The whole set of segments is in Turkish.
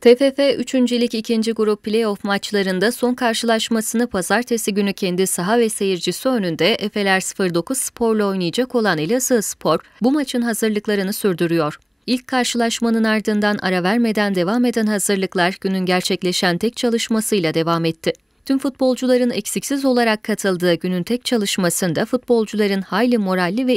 TFF 3. Lig 2. Grup Playoff maçlarında son karşılaşmasını pazartesi günü kendi saha ve seyircisi önünde Efeler 09 Spor'la oynayacak olan Elazığ Spor bu maçın hazırlıklarını sürdürüyor. İlk karşılaşmanın ardından ara vermeden devam eden hazırlıklar günün gerçekleşen tek çalışmasıyla devam etti. Tüm futbolcuların eksiksiz olarak katıldığı günün tek çalışmasında futbolcuların hayli moralli ve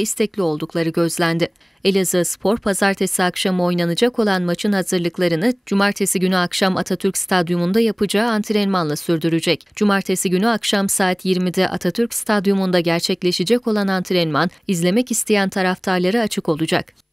istekli oldukları gözlendi. Elazığ Spor pazartesi akşamı oynanacak olan maçın hazırlıklarını cumartesi günü akşam Atatürk Stadyumunda yapacağı antrenmanla sürdürecek. Cumartesi günü akşam saat 20'de Atatürk Stadyumunda gerçekleşecek olan antrenman izlemek isteyen taraftarlara açık olacak.